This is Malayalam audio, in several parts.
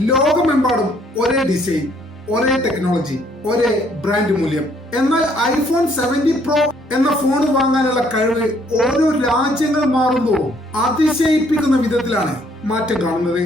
ലോകമെമ്പാടും ഒരേ ഡിസൈൻ ഒരേ ടെക്നോളജി ഒരേ ബ്രാൻഡ് മൂല്യം. എന്നാൽ ഐഫോൺ സെവന്റി പ്രോ എന്ന ഫോൺ വാങ്ങാനുള്ള കഴിവ് ഓരോ രാജ്യങ്ങൾ മാറുമ്പോൾ അതിശയിപ്പിക്കുന്ന വിധത്തിലാണ് മാറ്റം കാണുന്നത്.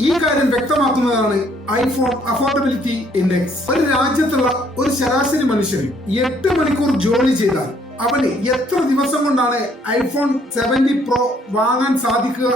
ഈ കാര്യം വ്യക്തമാക്കുന്നതാണ് ഐഫോൺ അഫോർഡബിലിറ്റി ഇൻഡെക്സ് ഒരു രാജ്യത്തുള്ള ഒരു ശരാശരി മനുഷ്യന് എട്ട് മണിക്കൂർ ജോലി ചെയ്താൽ അവന് എത്ര ദിവസം കൊണ്ടാണ് ഐഫോൺ സെവന്റി പ്രോ വാങ്ങാൻ സാധിക്കുക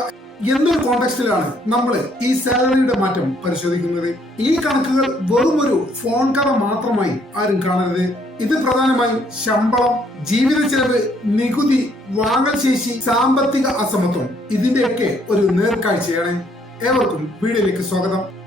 എന്നൊരു കോണ്ടെക്സ്റ്റിലാണ് നമ്മൾ ഈ സാലറിയുടെ മാറ്റം പരിശോധിക്കുന്നത്? ഈ കണക്കുകൾ വെറും ഒരു ഫോൺ കഥ മാത്രമായി ആരും കാണരുത്. ഇത് പ്രധാനമായും ശമ്പളം ജീവിത ചെലവ് നികുതി വാങ്ങൽ ശേഷി സാമ്പത്തിക അസമത്വം. ഇതിന്റെയൊക്കെ ഒരു നേർക്കാഴ്ചയാണ്. ഏവർക്കും വീഡിയോയിലേക്ക് സ്വാഗതം.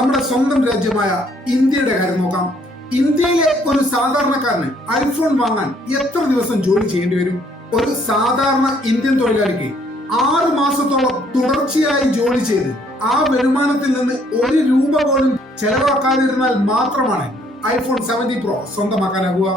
നമ്മുടെ സ്വന്തം രാജ്യമായ ഇന്ത്യയുടെ കാര്യം നോക്കാം. ഇന്ത്യയിലെ ഒരു സാധാരണക്കാരന് ഐഫോൺ വാങ്ങാൻ എത്ര ദിവസം ജോലി ചെയ്യേണ്ടി വരും? ഒരു സാധാരണ ഇന്ത്യൻ തൊഴിലാളിക്ക് ആറ് മാസത്തോളം തുടർച്ചയായി ജോലി ചെയ്ത് ആ വരുമാനത്തിൽ നിന്ന് ഒരു രൂപ പോലും ചെലവാക്കാതിരുന്നാൽ മാത്രമാണ് ഐഫോൺ സെവന്റി പ്രോ സ്വന്തമാക്കാനാകുക.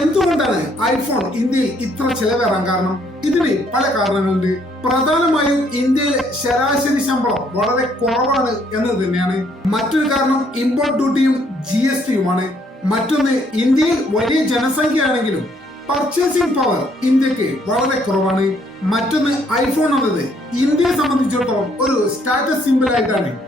എന്തുകൊണ്ടാണ് ഐഫോൺ ഇന്ത്യയിൽ ഇത്ര ചെലവേറാൻ കാരണം? ഇതിന് പല കാരണങ്ങളുണ്ട്. പ്രധാനമായും ഇന്ത്യയിലെ ശരാശരി ശമ്പളം വളരെ കുറവാണ് എന്നത് തന്നെയാണ്. മറ്റൊരു കാരണം ഇമ്പോർട്ട് ഡ്യൂട്ടിയും ജി എസ് ടിയുമാണ് മറ്റൊന്ന് ഇന്ത്യയിൽ വലിയ ജനസംഖ്യയാണെങ്കിലും പർച്ചേസിംഗ് പവർ ഇന്ത്യയ്ക്ക് വളരെ കുറവാണ്. മറ്റൊന്ന് ഐഫോൺ എന്നത് ഇന്ത്യയെ സംബന്ധിച്ചിടത്തോളം ഒരു സ്റ്റാറ്റസ് സിമ്പിൾ ആയിട്ടാണ്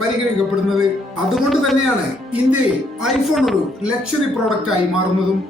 പരിഗണിക്കപ്പെടുന്നത്. അതുകൊണ്ട് തന്നെയാണ് ഇന്ത്യയിൽ ഐഫോൺ ഒരു ലക്ഷറി പ്രോഡക്റ്റ് ആയി മാറുന്നതും.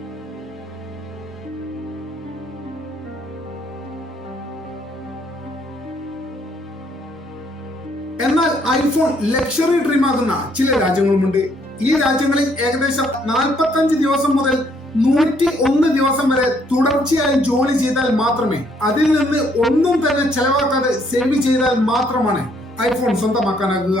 എന്നാൽ ഐഫോൺ ലക്ഷറി ഡ്രീം ആകുന്ന ചില രാജ്യങ്ങളുമുണ്ട്. ഈ രാജ്യങ്ങളിൽ ഏകദേശം നാൽപ്പത്തഞ്ച് ദിവസം മുതൽ നൂറ്റി ഒന്ന് ദിവസം വരെ തുടർച്ചയായി ജോലി ചെയ്താൽ മാത്രമേ അതിൽ നിന്ന് ഒന്നും തന്നെ ചെലവാക്കാതെ സേവ് ചെയ്താൽ മാത്രമാണ് ഐഫോൺ സ്വന്തമാക്കാനാകുക.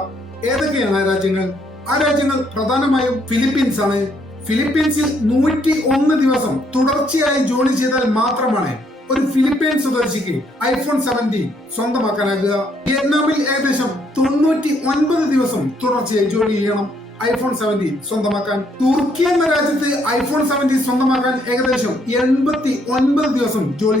ഏതൊക്കെയാണ് രാജ്യങ്ങൾ? ആ രാജ്യങ്ങൾ പ്രധാനമായും ഫിലിപ്പീൻസ് ആണ്. ഫിലിപ്പീൻസിൽ നൂറ്റി ഒന്ന് ദിവസം തുടർച്ചയായി ജോലി ചെയ്താൽ മാത്രമാണ് ഒരു ഫിലിപ്പീൻ സ്വദേശിക്ക് ഐഫോൺ സെവന്റീൻ സ്വന്തമാക്കാനാകുക. വിയറ്റ്നാമിൽ ഏകദേശം തൊണ്ണൂറ്റി ഒൻപത് ദിവസം തുടർച്ചയായി ജോലി ചെയ്യണം. ഐഫോൺ സെവന്റീൻ സ്വന്തമാക്കാൻ. തുർക്കി എന്ന രാജ്യത്ത് ഐഫോൺ സെവന്റീൻ സ്വന്തമാക്കാൻ ഏകദേശം എൺപത്തി ഒൻപത് ദിവസം ജോലി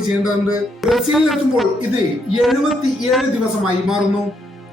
ചെയ്യേണ്ടതുണ്ട്. ബ്രസീലിൽ എത്തുമ്പോൾ ഇത് എഴുപത്തി ഏഴ് ദിവസമായി മാറുന്നു.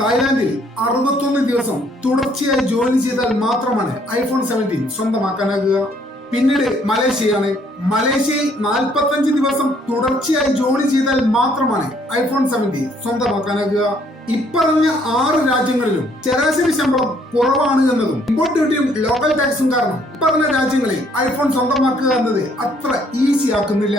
തായ്ലാന്റിൽ അറുപത്തൊന്ന് ദിവസം തുടർച്ചയായി ജോലി ചെയ്താൽ മാത്രമാണ് ഐഫോൺ സെവന്റീൻ സ്വന്തമാക്കാനാകുക. പിന്നീട് മലേഷ്യയാണ്. മലേഷ്യയിൽ നാൽപ്പത്തഞ്ച് ദിവസം തുടർച്ചയായി ജോലി ചെയ്താൽ മാത്രമാണ് ഐഫോൺ സെവന്റീൻ സ്വന്തമാക്കാനാകുക. ഇപ്പറഞ്ഞ ആറ് രാജ്യങ്ങളിലും ശരാശരി ശമ്പളം കുറവാണ് എന്നതും ഇമ്പോർട്ട് ഡ്യൂട്ടിയും ലോക്കൽ ടാക്സും കാരണം ഇപ്പറഞ്ഞ രാജ്യങ്ങളിൽ ഐഫോൺ സ്വന്തമാക്കുക എന്നത് അത്ര ഈസി ആക്കുന്നില്ല.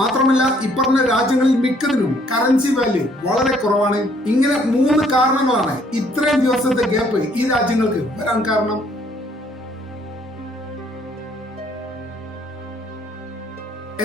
മാത്രമല്ല ഇപ്പറഞ്ഞ രാജ്യങ്ങളിൽ മിക്കതിനും കറൻസി വാല്യൂ വളരെ കുറവാണ്. ഇങ്ങനെ മൂന്ന് കാരണങ്ങളാണ് ഇത്രയും ദിവസത്തെ ഗ്യാപ്പ് ഈ രാജ്യങ്ങൾക്ക് വരാൻ കാരണം.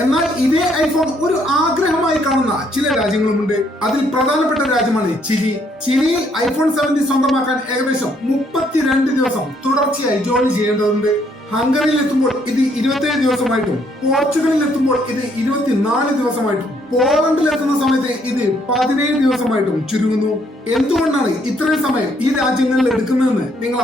എന്നാൽ ഇതേ ഐഫോൺ ഒരു ആഗ്രഹമായി കാണുന്ന ചില രാജ്യങ്ങളുമുണ്ട്. അതിൽ പ്രധാനപ്പെട്ട രാജ്യമാണ് ചിലി. ചിലിയിൽ ഐഫോൺ സെവന്റി സ്വന്തമാക്കാൻ ഏകദേശം മുപ്പത്തിരണ്ട് ദിവസം തുടർച്ചയായി ജോലി ചെയ്യേണ്ടതുണ്ട്. ഹംഗറിയിൽ എത്തുമ്പോൾ ഇത് ഇരുപത്തിയേഴ് ദിവസമായിട്ടും പോർച്ചുഗലിൽ എത്തുമ്പോൾ ഇത് ഇരുപത്തിനാല് ദിവസമായിട്ടും പോളണ്ടിൽ എത്തുന്ന സമയത്ത് ഇത് പതിനേഴ് ദിവസമായിട്ടും ചുരുങ്ങുന്നു. എന്തുകൊണ്ടാണ് ഇത്രയും സമയം ഈ രാജ്യങ്ങളിൽ എടുക്കുന്നതെന്ന് നിങ്ങൾ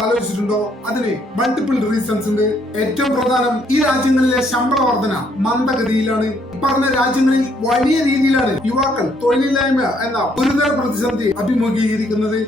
ആലോചിച്ചിട്ടുണ്ടോ? അതിന് മൾട്ടിപ്പിൾ റീസൺസ് ഉണ്ട്. ഏറ്റവും പ്രധാനം ഈ രാജ്യങ്ങളിലെ ശമ്പള വർധന മന്ദഗതിയിലാണ്. പറഞ്ഞ രാജ്യങ്ങളിൽ വലിയ രീതിയിലാണ് യുവാക്കൾ തൊഴിലില്ലായ്മ എന്ന ഗുരുതര പ്രതിസന്ധി അഭിമുഖീകരിക്കുന്നത്.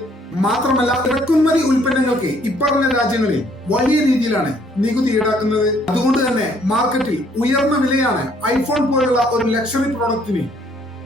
മാത്രമല്ല ഇറക്കുമതി ഉൽപ്പന്നങ്ങൾക്ക് ഇപ്പറഞ്ഞ രാജ്യങ്ങളിൽ വലിയ രീതിയിലാണ് നികുതി ഈടാക്കുന്നത്. അതുകൊണ്ട് തന്നെ മാർക്കറ്റിൽ ഉയർന്ന വിലയാണ് ഐഫോൺ പോലുള്ള ഒരു ലക്ഷറി പ്രോഡക്റ്റിന്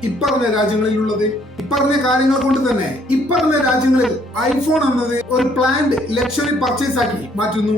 ഇപ്പറഞ്ഞ രാജ്യങ്ങളിലുള്ളത്. ഇപ്പറഞ്ഞ കാര്യങ്ങൾ കൊണ്ട് തന്നെ ഇപ്പറഞ്ഞ രാജ്യങ്ങളിൽ ഐഫോൺ എന്നത് ഒരു പ്ലാൻഡ് ലക്ഷറി പർച്ചേസ് ആക്കി മാറ്റുന്നു.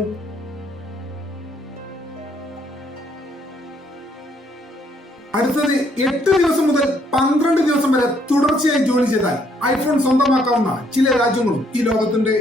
അടുത്തത് എട്ട് ദിവസം മുതൽ പന്ത്രണ്ട് ദിവസം വരെ തുടർച്ചയായി ജോലി ചെയ്താൽ ഐഫോൺ സ്വന്തമാക്കാവുന്ന ചില രാജ്യങ്ങളും ഈ ലോകത്തുണ്ട്.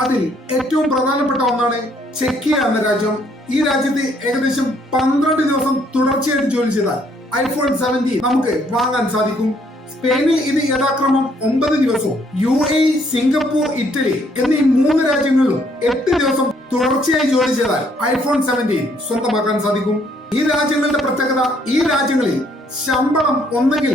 അതിൽ ഏറ്റവും പ്രധാനപ്പെട്ട ഒന്നാണ് ചെക്കിയ എന്ന രാജ്യം. ഈ രാജ്യത്ത് ഏകദേശം പന്ത്രണ്ട് ദിവസം തുടർച്ചയായിട്ട് ജോലി ചെയ്താൽ ഐഫോൺ സെവന്റി നമുക്ക് വാങ്ങാൻ സാധിക്കും. സ്പെയിനിൽ ഇത് യഥാക്രമം ഒമ്പത് ദിവസവും യു എ സിംഗപ്പൂർ ഇറ്റലി എന്നീ മൂന്ന് രാജ്യങ്ങളിലും എട്ട് ദിവസം തുടർച്ചയായി ജോലി ചെയ്താൽ ഐഫോൺ സെവന്റീൻ സ്വന്തമാക്കാൻ സാധിക്കും. ഈ രാജ്യങ്ങളുടെ പ്രത്യേകത ഈ രാജ്യങ്ങളിൽ ശമ്പളം ഒന്നെങ്കിൽ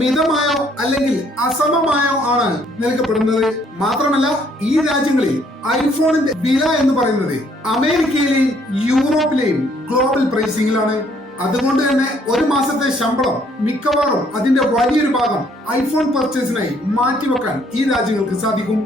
മിതമായോ അല്ലെങ്കിൽ അസമമായോ ആണ് നൽകപ്പെടുന്നത് മാത്രമല്ല ഈ രാജ്യങ്ങളിൽ ഐഫോണിന്റെ വില എന്ന് പറയുന്നത് അമേരിക്കയിലെയും യൂറോപ്പിലെയും ഗ്ലോബൽ പ്രൈസിംഗിലാണ് അതുകൊണ്ട് തന്നെ ഒരു മാസത്തെ ശമ്പളം മിക്കവാറും അതിന്റെ വലിയൊരു ഭാഗം ഐഫോൺ പർച്ചേസിനായി മാറ്റിവെക്കാൻ ഈ രാജ്യങ്ങൾക്ക് സാധിക്കും.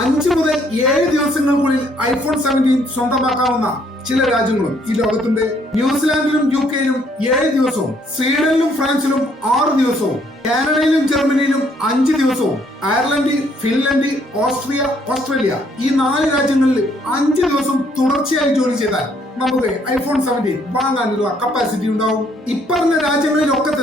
അഞ്ച് മുതൽ ഏഴ് ദിവസങ്ങൾക്കുള്ളിൽ ഐഫോൺ സെവന്റീൻ സ്വന്തമാക്കാവുന്ന ചില രാജ്യങ്ങളും ഈ ലോകത്തുണ്ട്. ന്യൂസിലാൻഡിലും യു കെയിലും ഏഴ് ദിവസവും സ്വീഡനിലും ഫ്രാൻസിലും ആറ് ദിവസവും കാനഡയിലും ജർമ്മനിയിലും അഞ്ച് ദിവസവും അയർലൻഡ് ഫിൻലൻഡ് ഓസ്ട്രിയ ഓസ്ട്രേലിയ ഈ നാല് രാജ്യങ്ങളിൽ അഞ്ച് ദിവസം തുടർച്ചയായി ജോലി ചെയ്താൽ നമുക്ക് ഐഫോൺ സെവന്റീൻ വാങ്ങാനുള്ള കപ്പാസിറ്റി ഉണ്ടാവും. ഇപ്പറഞ്ഞ രാജ്യങ്ങളിലൊക്കെ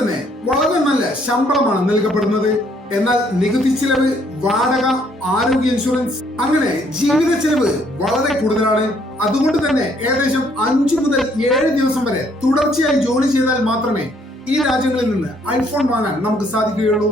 തന്നെ വളരെ നല്ല ശമ്പളമാണ് നൽകപ്പെടുന്നത്. എന്നാൽ നികുതി ചെലവ് വാടക ആരോഗ്യ ഇൻഷുറൻസ് അങ്ങനെ ജീവിത ചെലവ് വളരെ കൂടുതലാണ്. അതുകൊണ്ട് തന്നെ ഏകദേശം അഞ്ചു മുതൽ ഏഴ് ദിവസം വരെ തുടർച്ചയായി ജോലി ചെയ്താൽ മാത്രമേ ഈ രാജ്യങ്ങളിൽ നിന്ന് ഐഫോൺ വാങ്ങാൻ നമുക്ക് സാധിക്കുകയുള്ളൂ.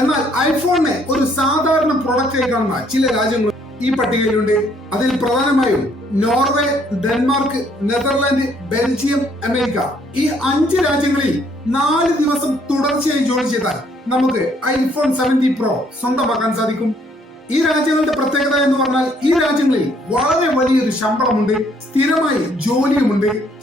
എന്നാൽ ഐഫോണിനെ ഒരു സാധാരണ പ്രൊഡക്റ്റ് ആയി കാണുന്ന ചില രാജ്യങ്ങൾ ഈ പട്ടികയിലുണ്ട്. അതിൽ പ്രധാനമായും Norway Denmark Netherland Belgium America. ഈ അഞ്ച് രാജ്യങ്ങളിൽ നാല് ദിവസം തുടർച്ചയായി ജോലി ചെയ്താൽ നമുക്ക് ഐഫോൺ സെവന്റി പ്രോ സ്വന്തമാക്കാൻ സാധിക്കും. ഈ രാജ്യങ്ങളുടെ പ്രത്യേകത എന്ന് പറഞ്ഞാൽ ഈ രാജ്യങ്ങളിൽ വളരെ വലിയൊരു ശമ്പളമുണ്ട് സ്ഥിരമായി ജോലിയുമുണ്ട്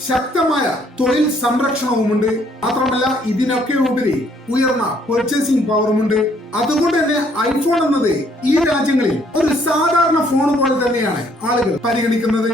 ശക്തമായ തൊഴിൽ സംരക്ഷണവുമുണ്ട്. മാത്രമല്ല ഇതിനൊക്കെ ഉപരി ഉയർന്ന പെർച്ചേസിംഗ് പവറുമുണ്ട് അതുകൊണ്ട് തന്നെ ഐഫോൺ എന്നത് ഈ രാജ്യങ്ങളിൽ ഒരു സാധാരണ ഫോൺ പോലെ തന്നെയാണ് ആളുകൾ പരിഗണിക്കുന്നത്.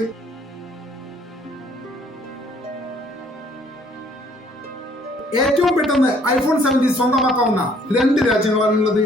ഏറ്റവും പെട്ടെന്ന് ഐഫോൺ സെവന്റി സ്വന്തമാക്കാവുന്ന രണ്ട് രാജ്യങ്ങളാണുള്ളത്.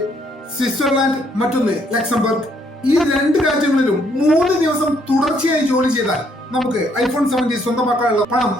സ്വിറ്റ്സർലാൻഡ് മറ്റൊന്ന് ലക്സംബർഗ്. ഈ രണ്ട് രാജ്യങ്ങളിലും മൂന്ന് ദിവസം തുടർച്ചയായി ജോലി ചെയ്താൽ നമുക്ക് ഐഫോൺ സെവന്റി സ്വന്തമാക്കാനുള്ള പണം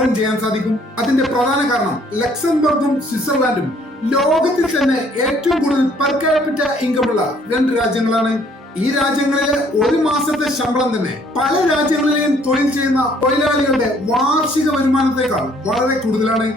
ഏൺ ചെയ്യാൻ സാധിക്കും. അതിന്റെ പ്രധാന കാരണം ലക്സംബർഗും സ്വിറ്റ്സർലാൻഡും ലോകത്തിൽ തന്നെ ഏറ്റവും കൂടുതൽ പെർ ക്യാപിറ്റ ഇൻകം ഉള്ള രണ്ട് രാജ്യങ്ങളാണ്. ഈ രാജ്യങ്ങളിലെ ഒരു മാസത്തെ ശമ്പളം തന്നെ പല രാജ്യങ്ങളിലെയും തൊഴിൽ ചെയ്യുന്ന തൊഴിലാളികളുടെ വാർഷിക വരുമാനത്തെക്കാൾ വളരെ കൂടുതലാണ്.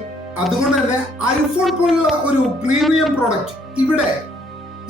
അതുകൊണ്ട് തന്നെ ഐഫോൺ പോലുള്ള ഒരു പ്രീമിയം പ്രോഡക്റ്റ് ഇവിടെ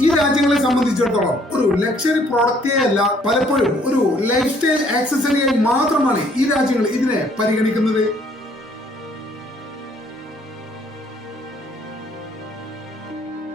ഈ രാജ്യങ്ങളെ സംബന്ധിച്ചിടത്തോളം ഒരു ലക്ഷറി പ്രോഡക്റ്റേ അല്ല പലപ്പോഴും ഒരു ലൈഫ് സ്റ്റൈൽ ആക്സസറിയായി മാത്രമാണ് ഈ രാജ്യങ്ങൾ ഇതിനെ പരിഗണിക്കുന്നത്.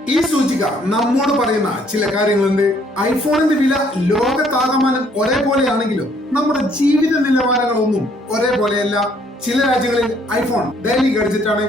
ഈ സൂചിക നമ്മോട് പറയുന്ന ചില കാര്യങ്ങളുണ്ട്. ഐഫോണിന്റെ വില ലോകത്താകമാനം ഒരേപോലെയാണെങ്കിലും നമ്മുടെ ജീവിത നിലവാരങ്ങളൊന്നും ഒരേപോലെയല്ല. ചില രാജ്യങ്ങളിൽ ഐഫോൺ ഡെയിലി ഗഡ്ജറ്റ് ആണ്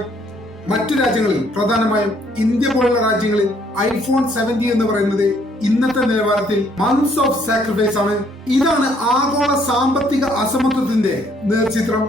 മറ്റു രാജ്യങ്ങളിൽ പ്രധാനമായും ഇന്ത്യ പോലുള്ള രാജ്യങ്ങളിൽ ഐഫോൺ സെവന്റി എന്ന് പറയുന്നത് ഇന്നത്തെ നിലവാരത്തിൽ മന്ത്സ് ഓഫ് സാക്രിഫൈസ് ആണ്. ഇതാണ് ആഗോള സാമ്പത്തിക അസമത്വത്തിന്റെ നേർചിത്രം.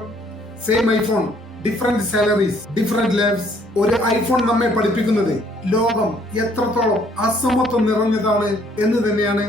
Same iPhone different salaries different levels ഒരു ഐഫോൺ നമ്മെ പഠിപ്പിക്കുന്നത് ലോകം എത്രത്തോളം അസമത്വം നിറഞ്ഞതാണ് എന്ന് തന്നെയാണ്.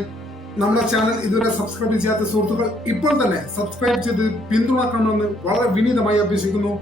നമ്മുടെ ചാനൽ ഇതുവരെ സബ്സ്ക്രൈബ് ചെയ്യാത്ത സുഹൃത്തുക്കൾ ഇപ്പോൾ തന്നെ സബ്സ്ക്രൈബ് ചെയ്ത് പിന്തുണക്കണമെന്ന് വളരെ വിനീതമായി അഭ്യസിക്കുന്നു.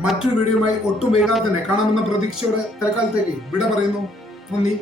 മറ്റൊരു വീഡിയോയുമായി ഒട്ടും വൈകാതെ തന്നെ കാണാമെന്ന പ്രതീക്ഷയോടെ തൽക്കാലത്തേക്ക് വിട പറയുന്നു. നന്ദി.